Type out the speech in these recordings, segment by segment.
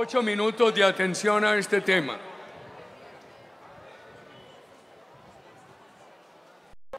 ocho minutos de atención a este tema.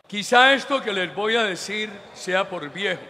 Quizá esto que les voy a decir sea por viejo,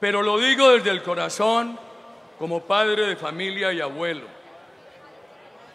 pero lo digo desde el corazón como padre de familia y abuelo.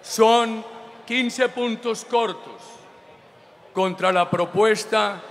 Son 15 puntos cortos contra la propuesta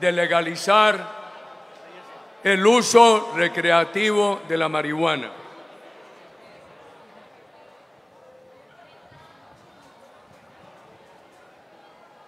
de legalizar el uso recreativo de la marihuana.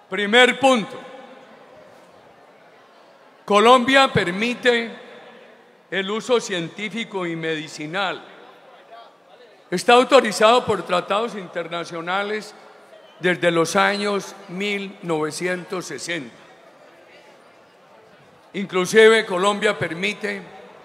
Primer punto. Colombia permite el uso científico y medicinal. Está autorizado por tratados internacionales desde los años 1960. Inclusive Colombia permite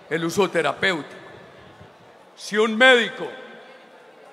el uso terapéutico. Si un médico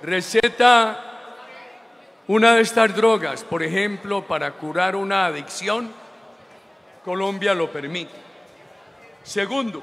receta una de estas drogas, por ejemplo, para curar una adicción, Colombia lo permite. Segundo,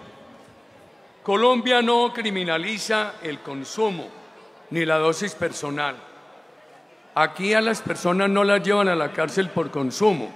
Colombia no criminaliza el consumo ni la dosis personal. Aquí a las personas no las llevan a la cárcel por consumo,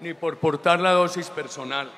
ni por portar la dosis personal.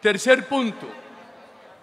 Tercer punto,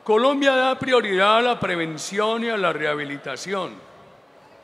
Colombia da prioridad a la prevención y a la rehabilitación.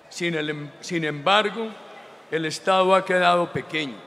Sin, sin, embargo, el Estado ha quedado pequeño.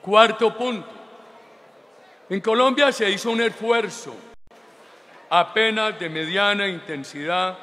Cuarto punto, en Colombia se hizo un esfuerzo apenas de mediana intensidad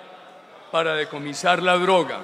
para decomisar la droga.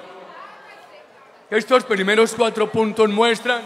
Estos primeros cuatro puntos muestran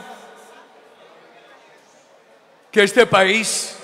que este país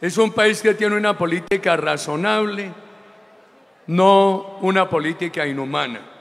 es un país que tiene una política razonable, no una política inhumana.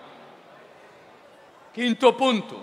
Quinto punto,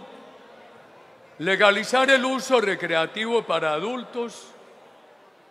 legalizar el uso recreativo para adultos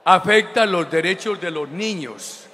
afecta los derechos de los niños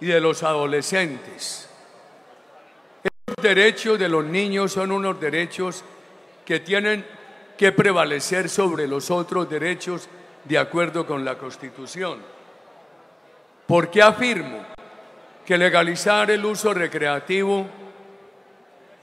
y de los adolescentes. Los derechos de los niños son unos derechos que tienen que prevalecer sobre los otros derechos de acuerdo con la Constitución. ¿Por qué afirmo que legalizar el uso recreativo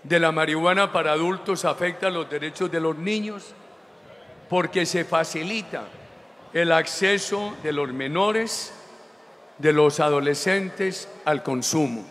de la marihuana para adultos afecta los derechos de los niños? Porque se facilita el acceso de los menores, de los adolescentes al consumo.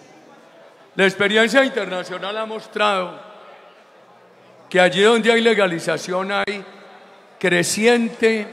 La experiencia internacional ha mostrado que allí donde hay legalización hay creciente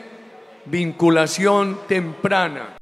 vinculación temprana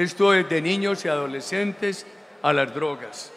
esto es de niños y adolescentes a las drogas.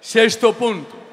Sexto punto.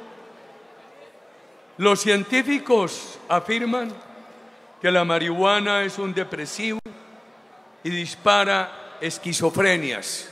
Los científicos afirman que la marihuana es un depresivo y dispara esquizofrenias,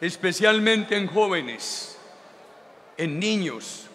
especialmente en jóvenes, en niños,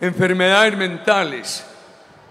enfermedades mentales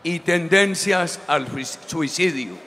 y tendencias al suicidio.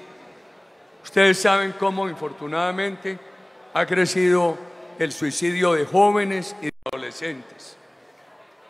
Ustedes saben cómo infortunadamente ha crecido el suicidio de jóvenes y de adolescentes.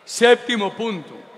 Séptimo punto.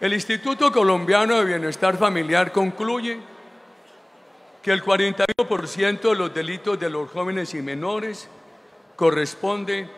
El Instituto Colombiano de Bienestar Familiar concluye que el 41% de los delitos de los jóvenes y menores corresponde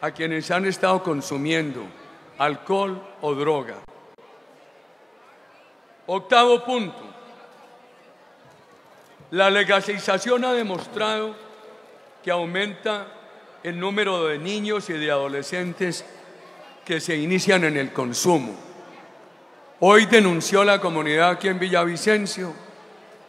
a quienes han estado consumiendo alcohol o droga. Octavo punto. La legalización ha demostrado que aumenta el número de niños y de adolescentes que se inician en el consumo. Hoy denunció la comunidad aquí en Villavicencio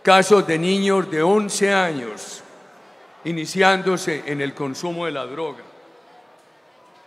casos de niños de 11 años iniciándose en el consumo de la droga.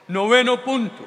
Noveno punto.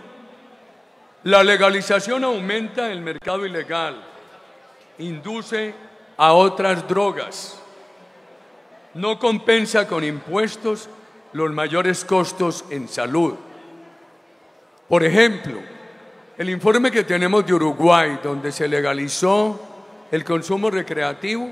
La legalización aumenta el mercado ilegal, induce a otras drogas no compensa con impuestos los mayores costos en salud. Por ejemplo, el informe que tenemos de Uruguay, donde se legalizó el consumo recreativo,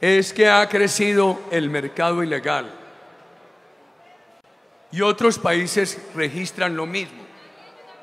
es que ha crecido el mercado ilegal. Y otros países registran lo mismo.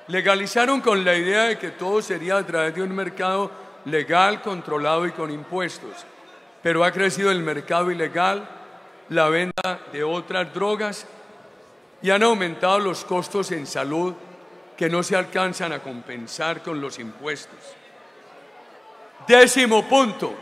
Legalizaron con la idea de que todo sería a través de un mercado legal, controlado y con impuestos pero ha crecido el mercado ilegal, la venta de otras drogas y han aumentado los costos en salud que no se alcanzan a compensar con los impuestos. Décimo punto.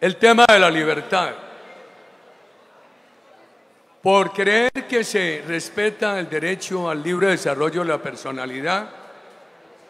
El tema de la libertad. Por creer que se respeta el derecho al libre desarrollo de la personalidad,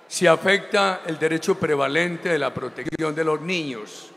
se afecta el derecho prevalente de la protección de los niños.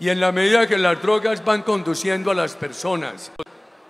Y en la medida que las drogas van conduciendo a las personas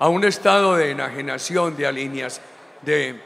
a un estado de enajenación, de alineas, de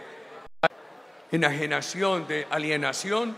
enajenación, de alienación,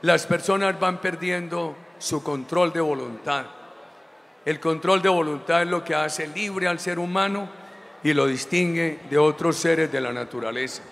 las personas van perdiendo su control de voluntad. El control de voluntad es lo que hace libre al ser humano y lo distingue de otros seres de la naturaleza.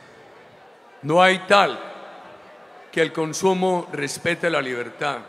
No hay tal que el consumo respete la libertad,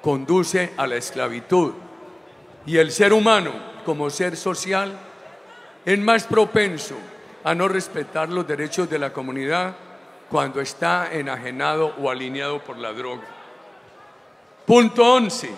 conduce a la esclavitud. Y el ser humano, como ser social, es más propenso a no respetar los derechos de la comunidad cuando está enajenado o alineado por la droga. Punto 11.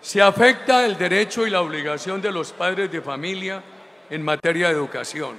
Se afecta el derecho y la obligación de los padres de familia en materia de educación.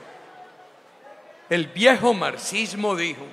El viejo marxismo dijo,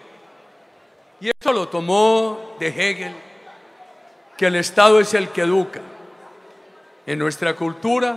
y esto lo tomó de Hegel, que el Estado es el que educa. En nuestra cultura,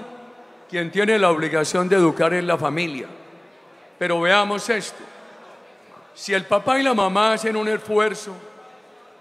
quien tiene la obligación de educar es la familia. Pero veamos esto. Si el papá y la mamá hacen un esfuerzo,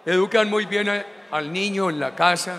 educan muy bien al niño en la casa,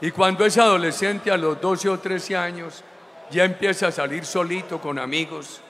y cuando es adolescente a los 12 o 13 años, ya empieza a salir solito con amigos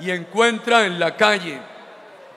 y encuentra en la calle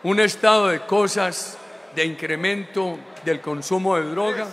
un estado de cosas de incremento del consumo de droga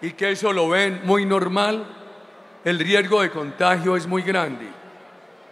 y que eso lo ven muy normal, el riesgo de contagio es muy grande.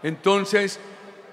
Entonces,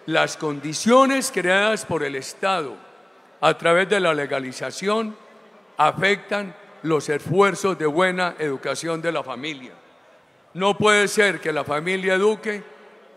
las condiciones creadas por el Estado a través de la legalización afectan los esfuerzos de buena educación de la familia. No puede ser que la familia eduque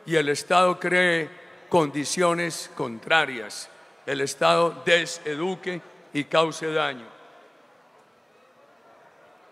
y el Estado cree condiciones contrarias el Estado deseduque y cause daño.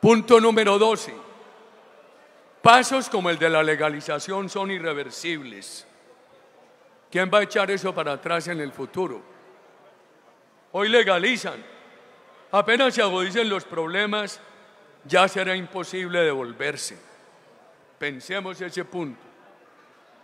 Punto número 12. Pasos como el de la legalización son irreversibles. ¿Quién va a echar eso para atrás en el futuro? Hoy legalizan. Apenas se agudicen los problemas, ya será imposible devolverse. Pensemos ese punto.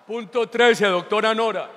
Punto 13, doctora Nora.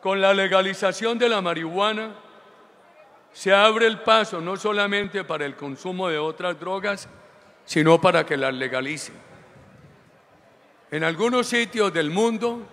Con la legalización de la marihuana se abre el paso no solamente para el consumo de otras drogas, sino para que las legalicen. En algunos sitios del mundo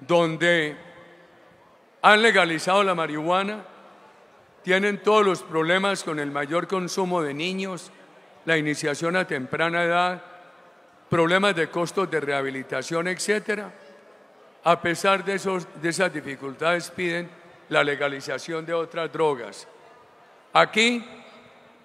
donde han legalizado la marihuana, tienen todos los problemas con el mayor consumo de niños, la iniciación a temprana edad, problemas de costos de rehabilitación, etcétera a pesar de, de esas dificultades, piden la legalización de otras drogas. Aquí,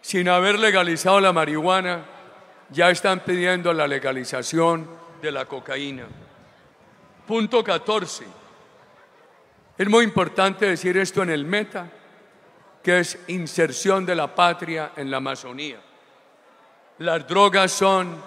sin haber legalizado la marihuana, ya están pidiendo la legalización de la cocaína. Punto 14. Es muy importante decir esto en el meta, que es inserción de la patria en la Amazonía. Las drogas son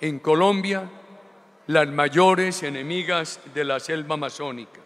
en Colombia las mayores enemigas de la selva amazónica.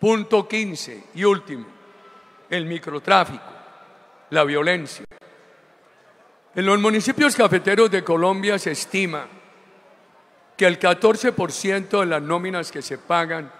Punto 15 y último, el microtráfico, la violencia. En los municipios cafeteros de Colombia se estima que el 14% de las nóminas que se pagan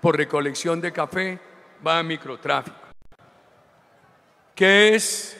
por recolección de café va a microtráfico, que es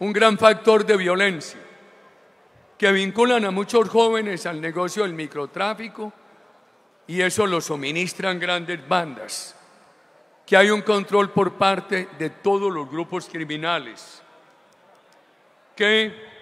un gran factor de violencia que vinculan a muchos jóvenes al negocio del microtráfico y eso lo suministran grandes bandas, que hay un control por parte de todos los grupos criminales, que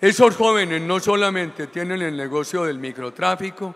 esos jóvenes no solamente tienen el negocio del microtráfico,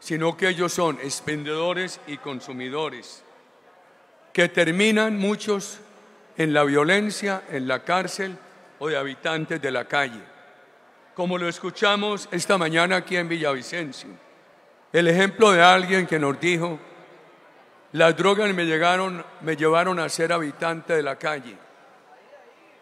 sino que ellos son expendedores y consumidores, que terminan muchos en la violencia, en la cárcel, o de habitantes de la calle, como lo escuchamos esta mañana aquí en Villavicencio. El ejemplo de alguien que nos dijo, las drogas me, llegaron, me llevaron a ser habitante de la calle.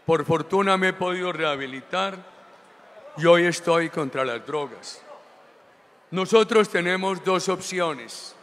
Por fortuna me he podido rehabilitar y hoy estoy contra las drogas. Nosotros tenemos dos opciones.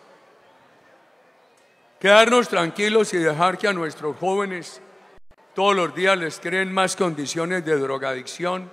Quedarnos tranquilos y dejar que a nuestros jóvenes todos los días les creen más condiciones de drogadicción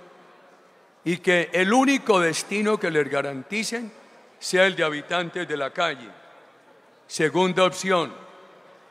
y que el único destino que les garanticen sea el de habitantes de la calle. Segunda opción,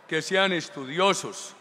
que sean estudiosos,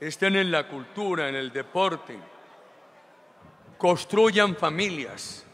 estén en la cultura, en el deporte, construyan familias,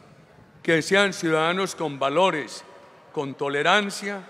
que sean ciudadanos con valores, con tolerancia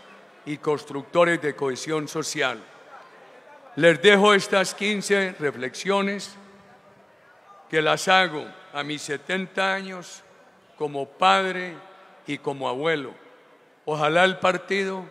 y constructores de cohesión social. Les dejo estas 15 reflexiones que las hago a mis 70 años como padre y como abuelo. Ojalá el partido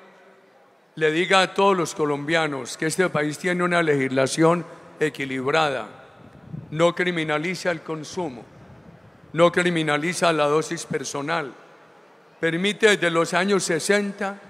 le diga a todos los colombianos que este país tiene una legislación equilibrada, no criminaliza el consumo, no criminaliza la dosis personal, permite desde los años 60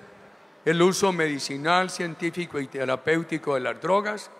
el uso medicinal, científico y terapéutico de las drogas,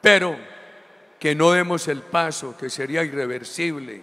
pero que no demos el paso que sería irreversible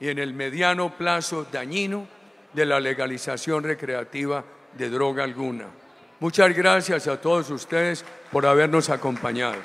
y en el mediano plazo dañino de la legalización recreativa de droga alguna. Muchas gracias a todos ustedes por habernos acompañado.